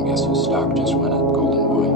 I guess his stock just went up, Golden Boy.